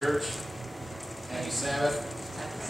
Church, happy Sabbath.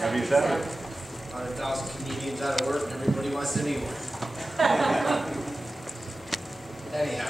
Happy Sabbath. Hundred thousand comedians out of work and everybody wants to be one. Anyhow,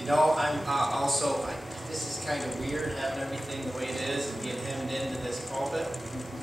you know, I'm uh, also, I- this is kind of weird having everything the way it is and getting hemmed into this pulpit.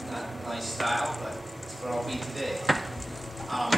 Not my style, but it's what I'll be today. Um,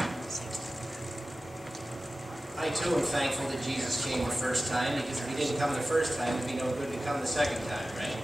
I too am thankful that Jesus came the first time, because if he didn't come the first time, it'd be no good to come the second time, right?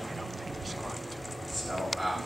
So, um,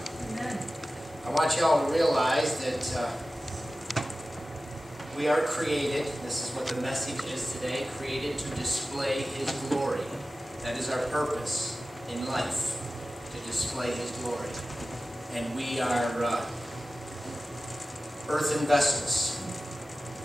I want you all to realize that uh, we are created, this is what the message is today, created to display His glory. That is our purpose in life, to display His glory. And we are uh, earthen vessels.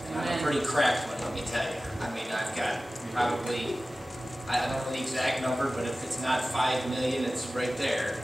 And I'm a pretty cracked one, let me tell you. I mean, I've got probably, I I don't know the exact number, but if it's not five million, it's right there.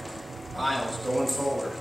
Miles going forward.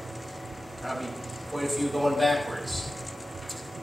Probably quite a few going backwards.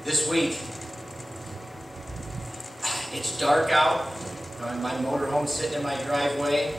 This week, it's dark out. Uh, My motorhome's sitting in my driveway.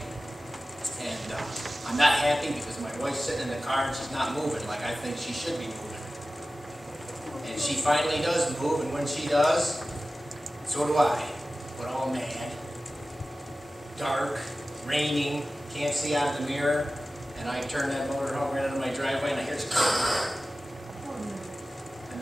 And uh, I'm not happy because my wife's sitting in the car and she's not moving like I think she should be moving. And she finally does move, and when she does, so do I. But oh mad, dark, raining, can't see out of the mirror, and I turn that motorhome right out of my driveway and I hear this. I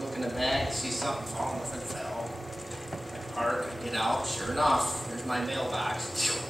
look in the back, see something falling, nothing fell. I park, I get out, sure enough, there's my mailbox.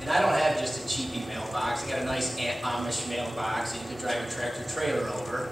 And I don't have just a cheapy mailbox, I got a nice Am- Amish mailbox that you could drive a tractor trailer over.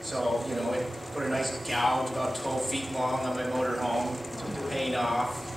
So, you know, it put a nice gouge about 12 feet long on my motorhome, took the paint off.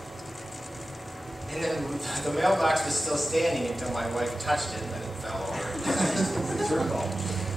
And then the mailbox was still standing until my wife touched it and then it fell over. It's your fault.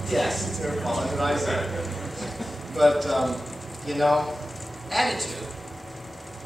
Yes, it's her fault, that's what I said. But, um, you know, attitude.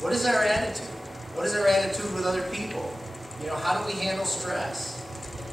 What is our attitude? What is our attitude with other people? You know, how do we handle stress?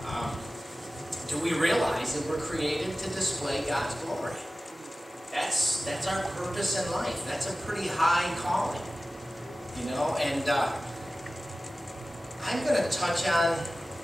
Um, do we realize that we're created to display God's glory? That's, that's our purpose in life. That's a pretty high calling, you know, and, uh, I'm gonna touch on,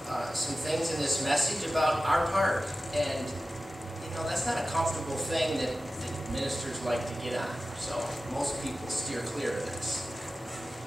uh, some things in this message about our part. And, you know, that's not a comfortable thing that, that ministers like to get on. So most people steer clear of this.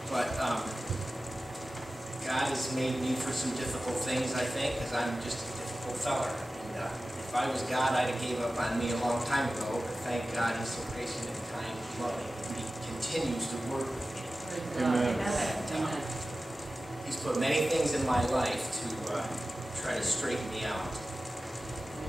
But, um, God has made me for some difficult things, I think, because I'm just a difficult feller. And, uh, if I was God, I'd have gave up on me a long time ago, but thank God he's so patient and kind and loving, and he continues to work with me. Amen. Amen. Many things in my life to uh, try to straighten me out.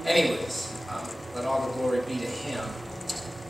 Anyways, um, let all the glory be to him.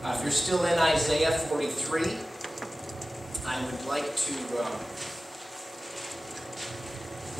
Uh, If you're still in Isaiah 43, I would like to um,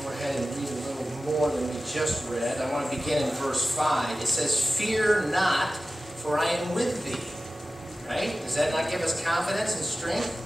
go ahead and read a little more than we just read. I want to begin in verse 5. It says, Fear not, for I am with thee. Right? Does that not give us confidence and strength?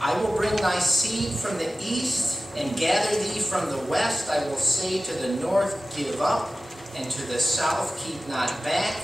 I will bring thy seed from the east and gather thee from the west. I will say to the north, Give up, and to the south, Keep not back.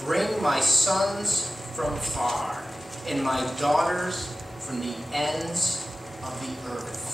Bring my sons from far, and my daughters from the ends of the earth.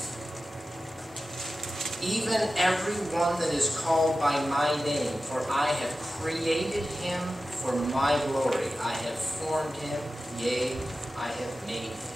Even every one that is called by my name, for I have created him for my glory. I have formed him, yea, I have made him.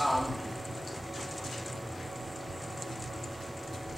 Um,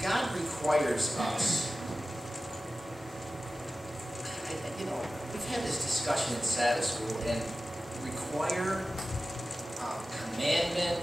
God requires us. I- You know, we've had this discussion in Sabbath school, and require, um, commandment,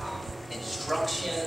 um, instruction.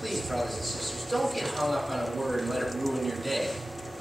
Please, brothers and sisters, don't get hung up on a word and let it ruin your day.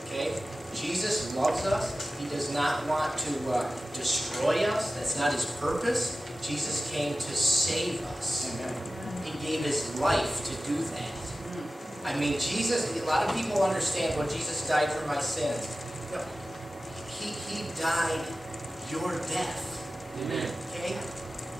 Okay? Jesus loves us. He does not want to uh, destroy us. That's not his purpose. Jesus came to save us. He gave his life to do that. I mean, Jesus, a lot of people understand when Jesus died for my sins. No, he, he died your death. Amen. Okay?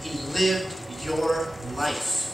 He lived your life.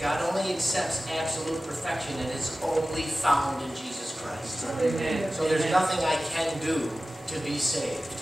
God only accepts absolute perfection and it's only found in Jesus Christ. Amen. So there's Amen. nothing I can do to be saved.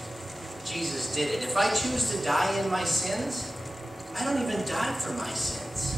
Jesus did it. If I choose to die in my sins, I don't even die for my sins.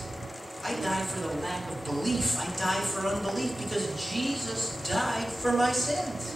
I die for the lack of belief. I die for unbelief because Jesus died for my sins.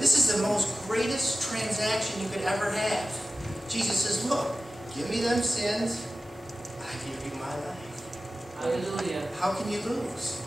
This is the most greatest transaction you could ever have. Jesus says, look, give me them sins, I give you my life. Hallelujah. How can you lose?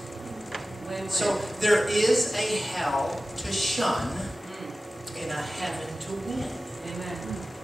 Wait, wait. So there is a hell to shun Mm. and a heaven to win. Amen.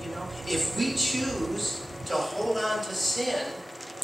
You know, if we choose to hold on to sin,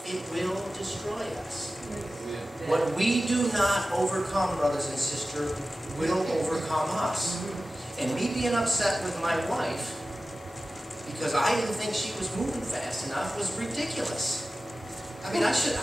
it will destroy us. What we do not overcome, brothers and sisters, will overcome us. And me being upset with my wife because I didn't think she was moving fast enough was ridiculous. I mean, I should.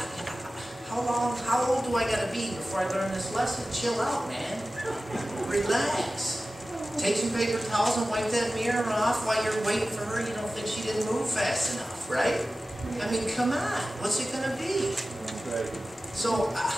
How long? How old do I gotta be before I learn this lesson? Chill out, man. Relax. Take some paper towels and wipe that mirror off while you're waiting for her. You don't think she didn't move fast enough, right? I mean, come on. What's it gonna be? Right. So, uh,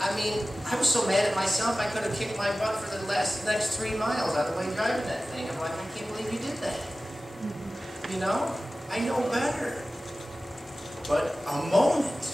I mean, I was so mad at myself, I could have kicked my butt for the last, next three miles out of the way driving that thing. I'm like, I can't believe you did that. You know? I know better. But a moment.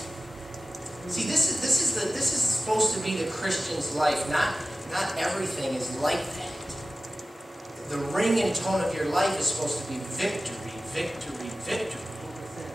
See, this is, this is the, this is supposed to be the Christian's life. Not, not everything is like that. The ring and tone of your life is supposed to be victory, victory, victory.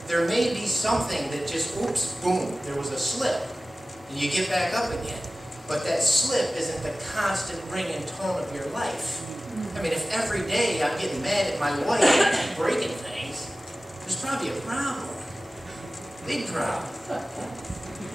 There may be something that just, oops, boom, there was a slip, and you get back up again. But that slip isn't the constant ring and tone of your life. I mean, if every day I'm getting mad at my wife and breaking things, there's probably a problem. Big problem.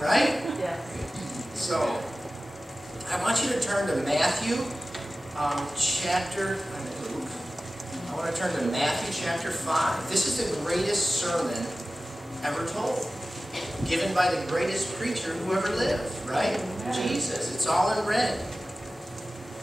Right? Yeah. So, I want you to turn to Matthew, um, chapter, I'm Luke. I want to turn to Matthew chapter 5. This is the greatest sermon ever told, given by the greatest preacher who ever lived, right? Jesus. It's all in red.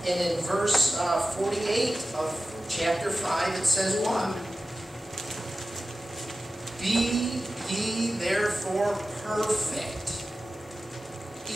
And in verse uh, 48 of chapter 5, it says what? Be ye therefore perfect,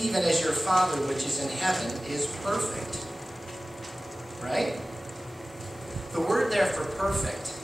even as your Father which is in heaven is perfect. Right? The word there for perfect,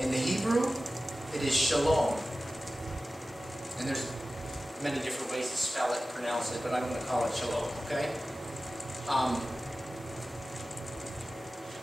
in the Hebrew, it is shalom. And there's many different ways to spell it, and pronounce it, but I'm going to call it shalom, okay? Um,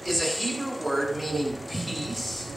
is a Hebrew word meaning peace,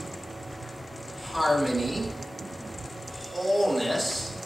harmony, wholeness,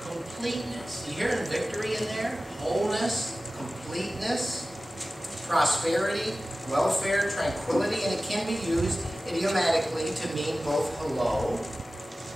completeness. You hear in victory in there? Wholeness, completeness, prosperity, welfare, tranquility, and it can be used idiomatically to mean both hello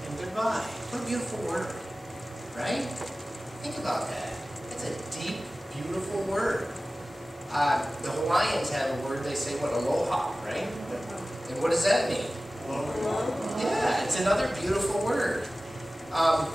and goodbye. What a beautiful word, right? Think about that. It's a deep, beautiful word. Uh, the Hawaiians have a word, they say, what, aloha, right? And what does that mean? Yeah, it's another beautiful word. Um,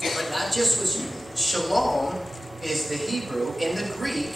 but not just with shalom is the Hebrew. In the Greek,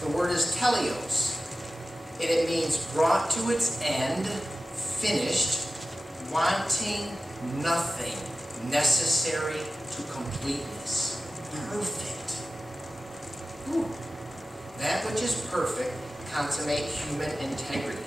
the word is teleos. And it means brought to its end, finished, wanting nothing, necessary to completeness. Perfect. Ooh. That which is perfect, consummate human integrity.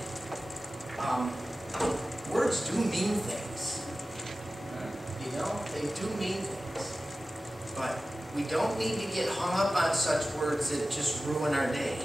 Um, words do mean things. You know, they do mean things. But we don't need to get hung up on such words that just ruin our day.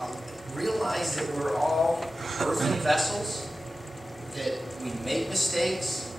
Um, realize that we're all earthen vessels, that we make mistakes,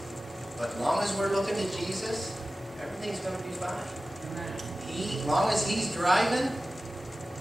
but long as we're looking to Jesus, everything's going to be fine. Amen. He, long as he's driving,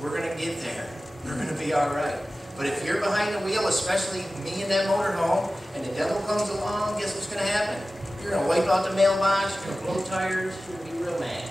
we're gonna get there. We're gonna be all right. But if you're behind the wheel, especially me in that motorhome, and the devil comes along, guess what's gonna happen? You're gonna wipe out the mailbox, you're gonna blow tires, you're gonna be real mad.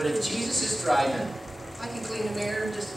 But if Jesus is driving, I can clean the mirror and just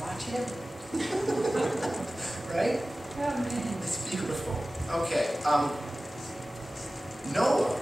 watch him. right? Amen. It's beautiful. Okay, um, Noah.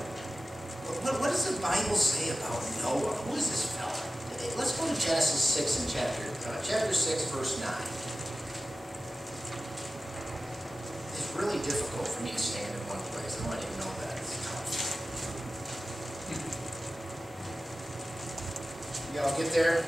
What, what does the Bible say about Noah? Who is this fella? Let's go to Genesis 6 and chapter, uh, chapter 6, verse 9. It's really difficult for me to stand in one place. I want you to know that. It's tough. Y'all get there?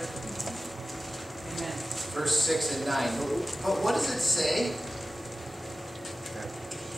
Amen. verse 6 and 9. But, but what does it say?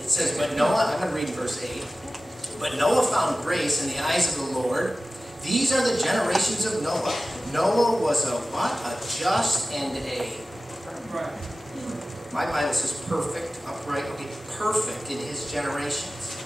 It says, But Noah, I'm going to read verse 8. But Noah found grace in the eyes of the Lord. These are the generations of Noah. Noah was a what? A just and a Right. my Bible says perfect, upright, okay, perfect in his generations.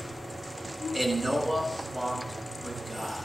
And Noah walked with God.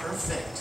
Perfect.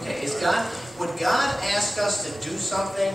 Okay, is God, would God ask us to do something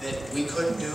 that we couldn't do?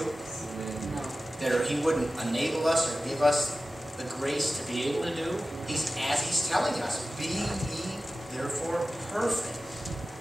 No. That he wouldn't enable us or give us the grace to be able to do? He's as he's telling us, be ye therefore perfect.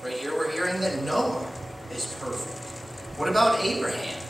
Right here we're hearing that Noah is perfect. What about Abraham?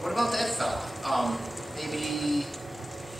What about that fella? Um, maybe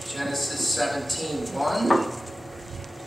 Genesis 17, 1?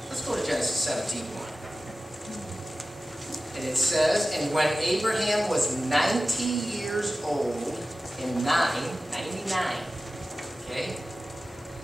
Let's go to Genesis 17, 1. And it says, And when Abraham was 90 years old, and 9, 99, okay,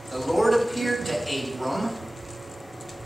the Lord appeared to Abram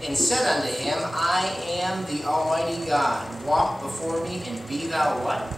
and said unto him, I am the Almighty God. Walk before me and be thou what?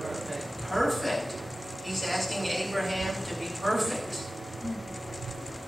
Perfect. Perfect. He's asking Abraham to be perfect.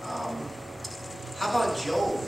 Um, how about Job?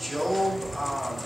Job, um,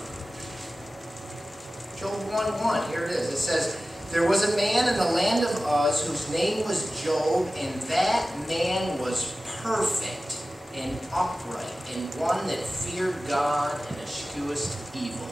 Job 1 1, here it is. It says, There was a man in the land of Uz whose name was Job, and that man was perfect and upright, and one that feared God and eschewed evil.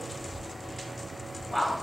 Wow.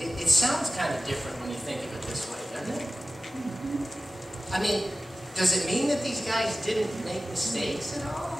It, it sounds kind of different when you think of it this way, doesn't it? Mm-hmm. I mean, does it mean that these guys didn't make mistakes at all?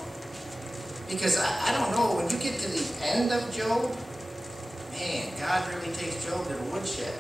Because I, I don't know, when you get to the end of Job, man, God really takes Job to the woodshed.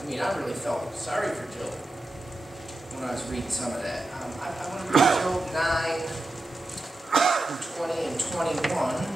I mean, I really felt sorry for Job when I was reading some of that. Um, I, I want to read Job 9, 20 and 21.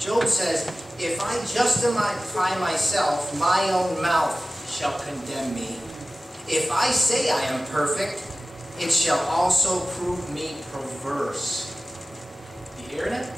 Job says, If I justify myself, my own mouth shall condemn me. If I say I am perfect, it shall also prove me perverse. Hearing it?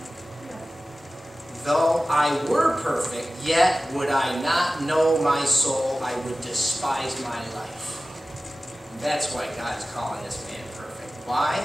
Though I were perfect, yet would I not know my soul, I would despise my life. That's why God's calling this man perfect. Why?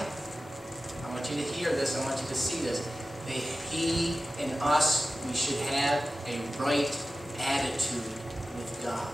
I want you to hear this, I want you to see this. That he and us, we should have a right attitude with God.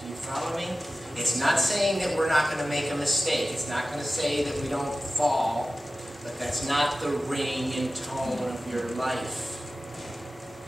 Do you follow me? It's not saying that we're not going to make a mistake. It's not going to say that we don't fall. That's not the ring and tone of your life.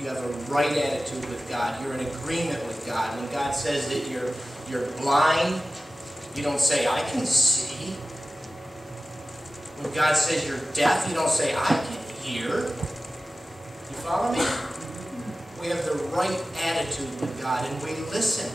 You have a right attitude with God. You're in agreement with God. When God says that you're, you're blind, you don't say, I can see. When God says you're deaf, you don't say, I can hear. You follow me? We have the right attitude with God and we listen.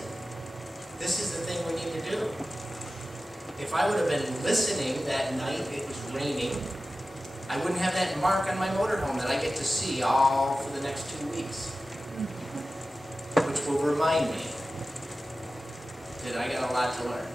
This is the thing we need to do. If I would have been listening that night, it was raining, I wouldn't have that mark on my motorhome that I get to see all for the next two weeks. Which will remind me that I got a lot to learn.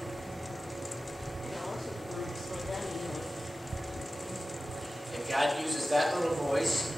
If God uses that little voice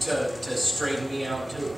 to, to straighten me out too.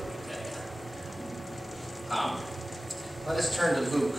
Um, let us turn to Luke.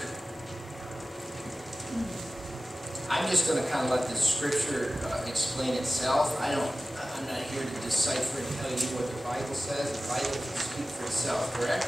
I'm just going to kind of let the scripture uh, explain itself. I don't, I'm not here to decipher and tell you what the Bible says. The Bible can speak for itself, correct?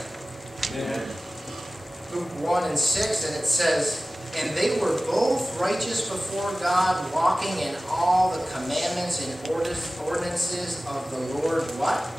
Luke 1 and 6, and it says, And they were both righteous before God, walking in all the commandments and ordinances of the Lord, what?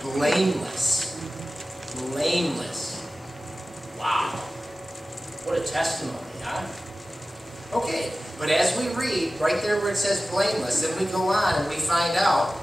Blameless. Blameless. Wow. What a testimony, huh? Okay, but as we read, right there where it says blameless, then we go on and we find out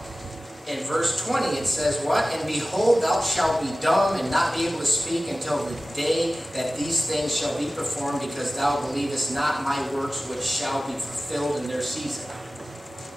in verse 20 it says what? And behold, thou shalt be dumb and not be able to speak until the day that these things shall be performed, because thou believest not my works which shall be fulfilled in their season.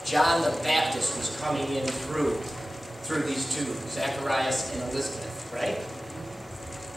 John the Baptist was coming in through, through these two, Zacharias and Elizabeth, right?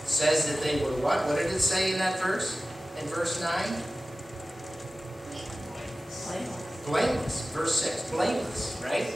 Says that they were what? What did it say in that verse? In verse 9? Blameless. Verse 6, blameless, right?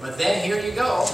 But then here you go.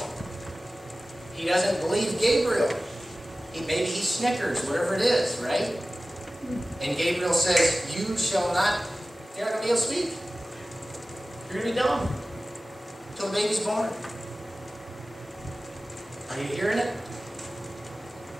He doesn't believe Gabriel. he, maybe he snickers, whatever it is, right? And Gabriel says, you shall not, you're not gonna be able to speak. You're gonna be dumb till the baby's born. Are you hearing it?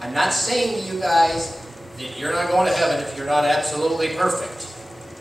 I'm not saying to you guys that you're not going to heaven if you're not absolutely perfect.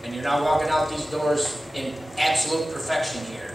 And you're not walking out these doors in absolute perfection here.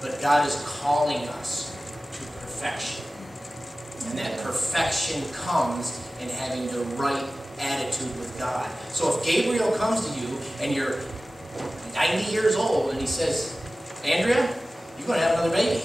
But God is calling us to perfection. And that perfection comes in having the right attitude with God. So if Gabriel comes to you and you're 90 years old and he says, Andrea, you're going to have another baby.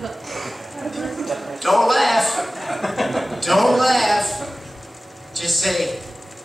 Don't laugh. Don't laugh. Just say,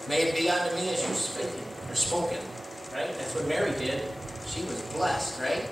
may it be unto me as you've spoken, or spoken. Right? That's what Mary did. She was blessed, right?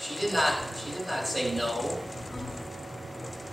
She did not, she did not say no.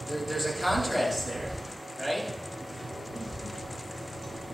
There, there's a contrast there, right?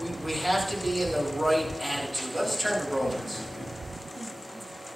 We, we have to be in the right attitude. Let's turn to Romans.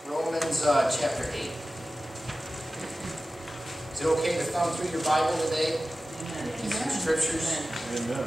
Romans uh, chapter 8. Is it okay to thumb through your Bible today? Amen. Get some scriptures? Amen.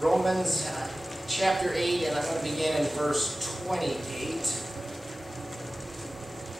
Romans uh, chapter 8, and I'm going to begin in verse 28.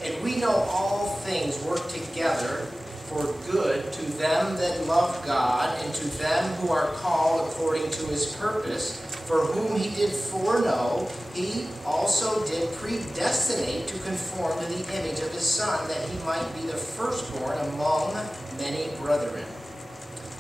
And we know all things work together for good to them that love God and to them who are called according to his purpose, for whom he did foreknow, he also did predestinate to conform to the image of his Son, that he might be the firstborn among many brethren.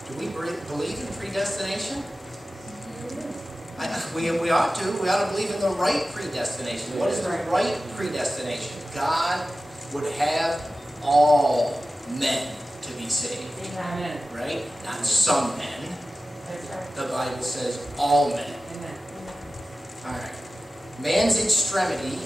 Do we believe in predestination? I, we, we ought to. We ought to believe in the right predestination. What is the right predestination? God would have all men to be saved, Amen. right? Not some men. The Bible says all men. Amen. All right. Man's extremity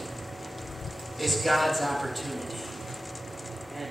is God's opportunity. And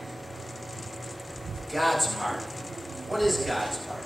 God's part. What is God's part?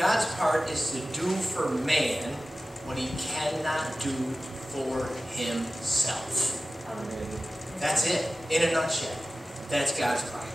God's part is to do for man what he cannot do for himself. That's it, in a nutshell. That's God's part.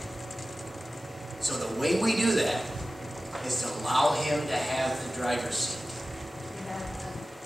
So the way we do that is to allow him to have the driver's seat.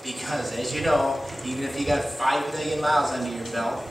Because as you know, even if you got five million miles under your belt,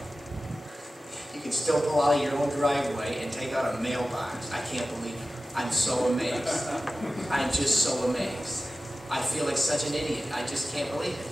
you can still pull out of your own driveway and take out a mailbox. I can't believe it. I'm so amazed. I'm just so amazed. I feel like such an idiot. I just can't believe it.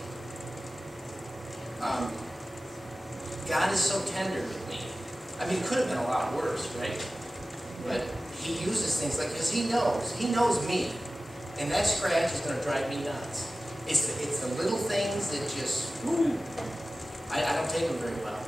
Um, God is so tender with me. I mean, it could have been a lot worse, right? But He uses things like, because He knows. He knows me. And that scratch is going to drive me nuts. It's the, it's the little things that just, whoo, I, I don't take them very well.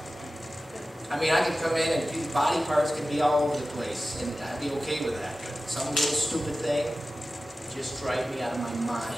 I mean, I could come in and body parts could be all over the place, and I'd be okay with that. But some little stupid thing just drive me out of my mind.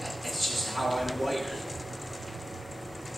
That- That's just how I'm wired.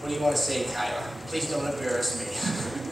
What do you want to say, Kyla? Please don't embarrass me.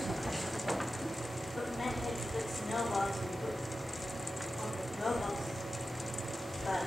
But Matt takes this mailbox and puts on the back.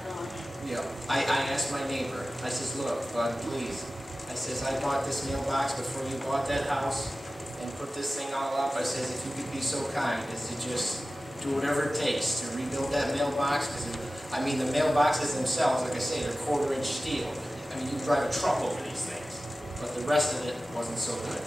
Yeah, I, I asked my neighbor, I says, look, bud, please. I says, I bought this mailbox before you bought that house and put this thing all up. I says, if you could be so kind as to just do whatever it takes to rebuild that mailbox, because, I mean, the mailboxes themselves, like I say, they're quarter inch steel. I mean, you drive a truck over these things, but the rest of it wasn't so good.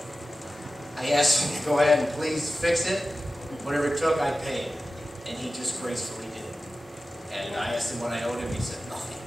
I asked him to go ahead and please fix it, whatever it took, I paid, and he just gracefully did. It. And I asked him what I owed him, he said, nothing.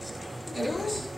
So, Anyways,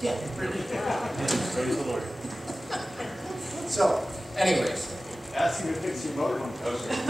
yeah, really. Praise the Lord. So, anyways, Ask him to fix your motorhome toaster.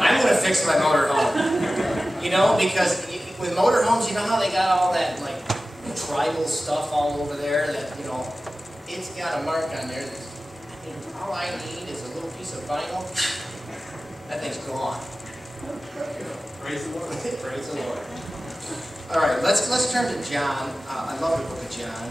I'm gonna fix my motor home. You know, because with motor homes, you know how they got all that like tribal stuff all over there that, you know, it's got a mark on there that's, you know, all I need is a little piece of vinyl. That thing's gone. Praise the Lord. Praise the Lord. All right, let's, let's turn to John. Uh, I love the book of John.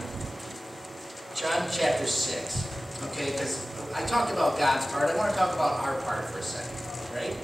John chapter 6, okay, because I talked about God's part. I want to talk about our part for a second, right?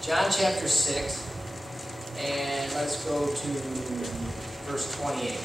John chapter 6, and let's go to verse 28.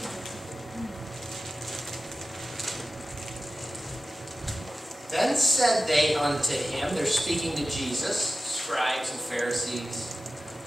Then said they unto him, they're speaking to Jesus, scribes and Pharisees,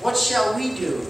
what shall we do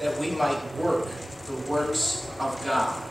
that we might work the works of God?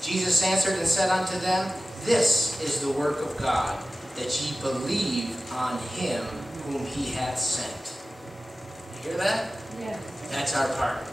Jesus answered and said unto them, This is the work of God, that ye believe on him whom he hath sent. You hear that? Yeah. That's our part.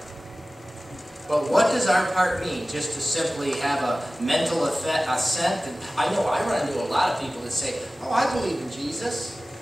But what does our part mean? Just to simply have a mental affe- assent? And I know I run into a lot of people that say, oh, I believe in Jesus.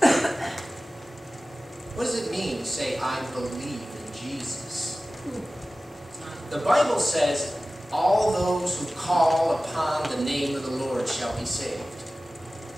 what does it mean to say, I believe in Jesus? Hmm. The Bible says, all those who call upon the name of the Lord shall be saved.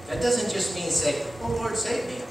That doesn't just mean say, oh, Lord, save me.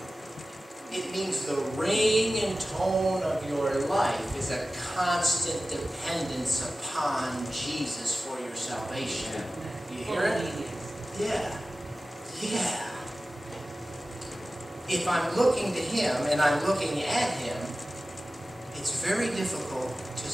It means the ring and tone of your life is a constant dependence upon Jesus for your salvation. You hear it? Yeah. Yeah. If I'm looking to Him and I'm looking at Him, it's very difficult to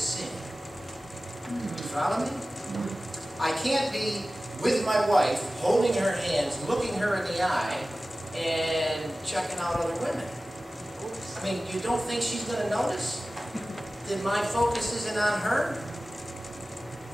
follow me? I can't be with my wife, holding her hands, looking her in the eye, and checking out other women. I mean, you don't think she's going to notice that my focus isn't on her?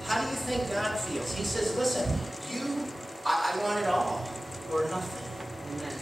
How do you think God feels? He says, listen, you, I, I want it all or nothing. Amen.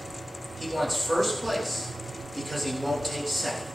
He wants first place because he won't take second.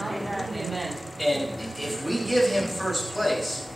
Amen. Amen. And if we give him first place,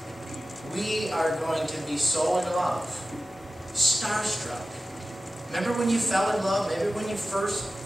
we are going to be so in love, starstruck. Remember when you fell in love? Remember when you first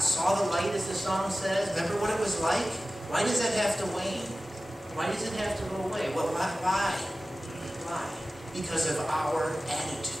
saw the light, as the song says? Remember what it was like? Why does that have to wane? Why does it have to go away? Well, why? Why? Why? Because of our attitude.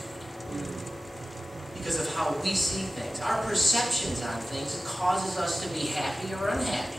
Because of how we see things. Our perceptions on things causes us to be happy or unhappy.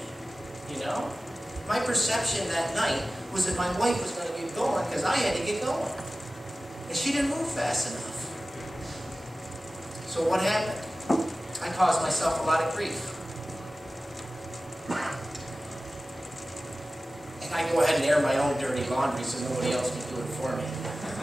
You know? My perception that night was that my wife was going to going because I had to get going. And she didn't move fast enough. So what happened? I caused myself a lot of grief. And I go ahead and air my own dirty laundry so nobody else can do it for me.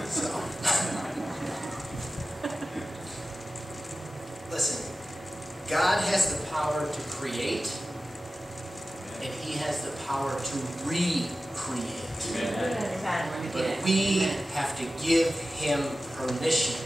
So. Listen, God has the power to create, and He has the power to recreate. But we have to give him permission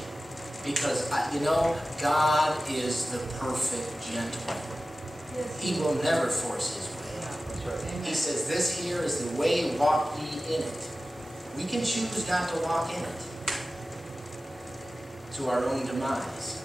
because, you know, God is the perfect gentleman. He will never force his way. He says, this here is the way, walk ye in it. We can choose not to walk in it to our own demise.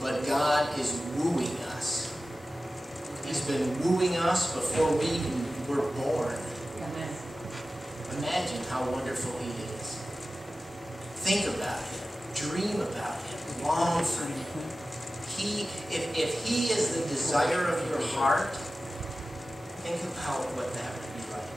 But God is wooing us. He's been wooing us before we were born. Imagine how wonderful He is. Think about Him. Dream about Him. Long for Him. He, if, if He is the desire of your heart, think about what that would be like.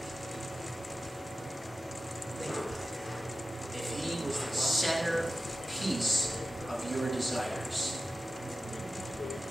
Think about it. If He was the center piece of your desires,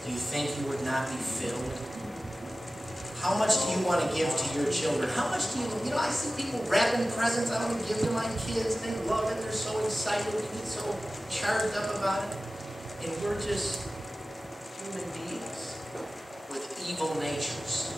do you think you would not be filled? How much do you want to give to your children? How much do you, you know, I see people wrapping presents I want to give to my kids, they love it, they're so excited, They get so charged up about it. And we're just human beings with evil natures.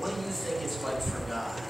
What do you think it's like for God?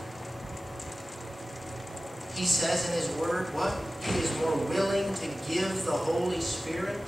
He says in His Word, what? He is more willing to give the Holy Spirit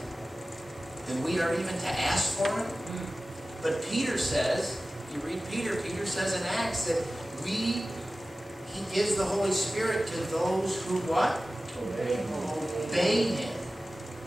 than we are even to ask for Him. Mm. But Peter says, you read Peter, Peter says in Acts that we, he gives the Holy Spirit to those who what? Obey him.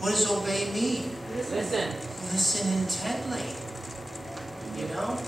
What does obey mean? Listen. Listen intently. You know?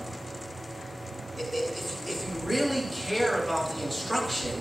I- i- If, if you really care about the instruction,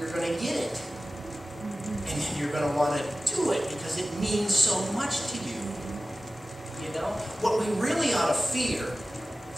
you're going to get it. Mm-hmm. And then you're going to want to do it because it means so much to you. You know? What we really ought to fear,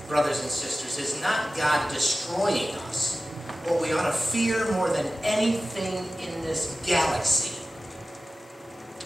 brothers and sisters, is not God destroying us. What we ought to fear more than anything in this galaxy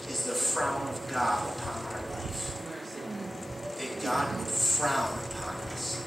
is the frown of God upon our life. That God would frown upon us.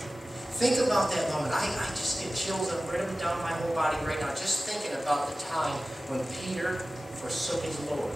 Think about that moment. I, I just get chills. I'm right up down my whole body right now, just thinking about the time when Peter forsook his Lord.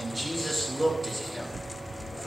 And Jesus looked at him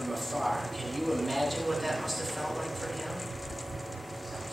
from afar. Can you imagine what that must have felt like for him?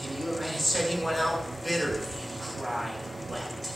Can you imagine? It said he went out bitter and cried, wept.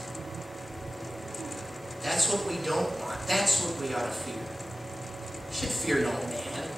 That's what we don't want. That's what we ought to fear. You should fear no man.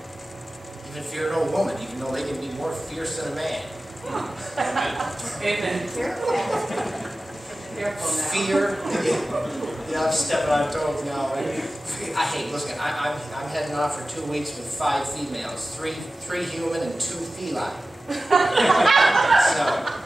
Even fear no woman, even though they can be more fierce than a man. Amen. Careful. Careful now. Fear, yeah, I'm stepping on toes now, right? I hate, listen, I, I'm, I'm heading off for two weeks with five females, three, three human and two feline. so,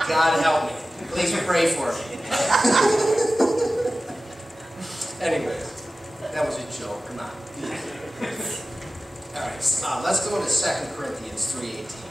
God help me. Please pray for me. Anyways, that was a joke, come on. All right, uh, let's go to 2 Corinthians 3.18.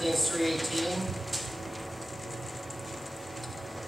Corinthians three eighteen.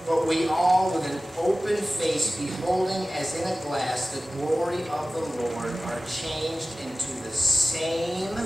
But we all with an open face beholding as in a glass the glory of the Lord are changed into the same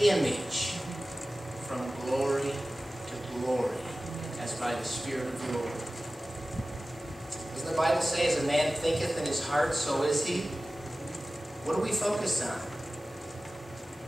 image from glory to glory as by the Spirit of the Lord. Doesn't the Bible say, as a man thinketh in his heart, so is he? What do we focus on?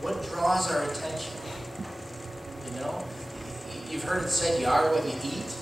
What draws our attention? You've heard it said, you are what you eat.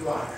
You are.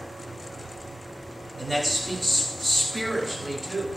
And that speaks spiritually too.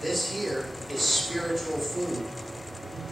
This here is spiritual food.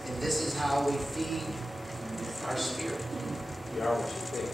And this is how we feed our spirit. You are what you think.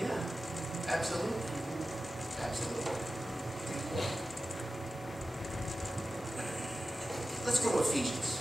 Yeah, absolutely. Absolutely. Let's go to Ephesians.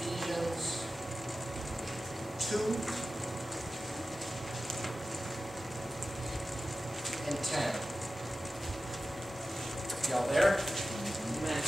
Ephesians 2 and 10. Y'all there? Amen.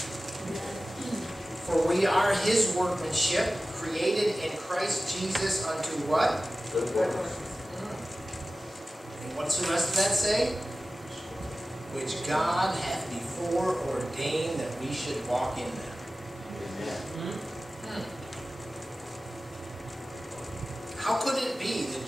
For we are his workmanship, created in Christ Jesus unto what? Good works. And what's the rest of that say? Which God hath before ordained that we should walk in them. Amen. Hmm? How could it be that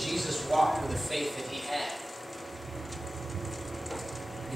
With the faith that he had?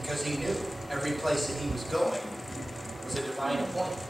Because he knew every place that he was going was a divine appointment.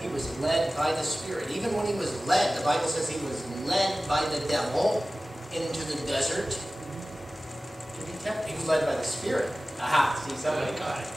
He was led by the Spirit. Even when he was led, the Bible says he was led by the devil into the desert to be tempted. He was led by the Spirit. Aha, see, somebody caught it.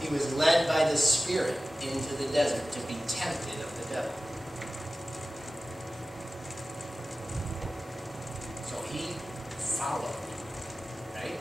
he was led by the Spirit into the desert to be tempted of the devil. So he followed, right?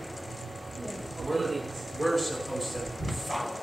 We're, we're supposed to follow.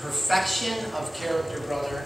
Perfection of character, brother,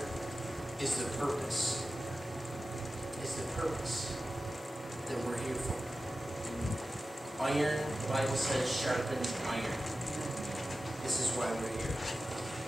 is the purpose. Is the purpose that we're here for. Iron, the Bible says, sharpens iron. This is why we're here.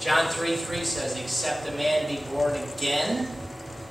John 3 3 says, Except a man be born again,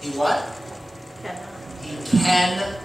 he what? He cannot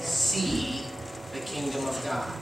see the kingdom of God.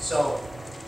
So,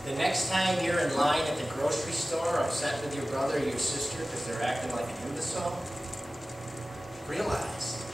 the next time you're in line at the grocery store, upset with your brother or your sister because they're acting like an imbecile, realize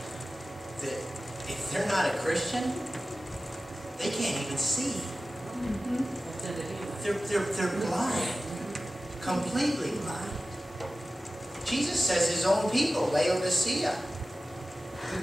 that if they're not a Christian, they can't even see. In. They're, they're, they're blind, completely blind. Jesus says his own people, Laodicea,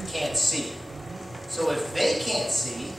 can't see. So if they can't see,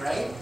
right?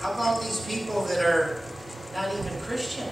How about these people that are not even Christian?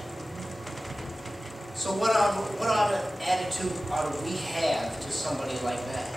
So what um, ought, what of attitude ought we have to somebody like that?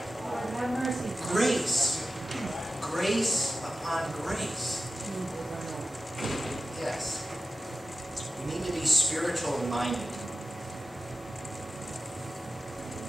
Grace. Grace upon grace. Yes. We need to be spiritual minded.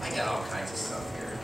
I got all kinds of stuff here.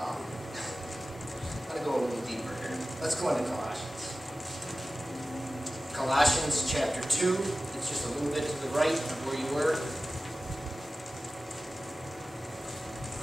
Um, I'm going to go a little deeper here. Let's go into Colossians. Colossians chapter 2. It's just a little bit to the right of where you were.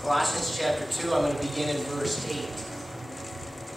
Colossians chapter 2, I'm going to begin in verse 8.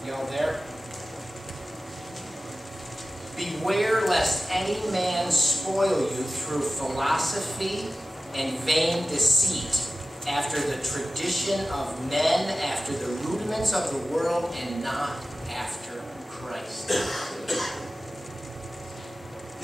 Y'all there? Beware lest any man spoil you through philosophy and vain deceit, after the tradition of men, after the rudiments of the world, and not after Christ.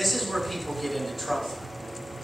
This is where people get into trouble.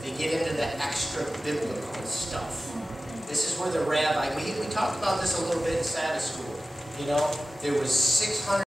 They get into the extra biblical stuff. This is where the rabbi, we, we talked about this a little bit in Sabbath school. You know, there was 600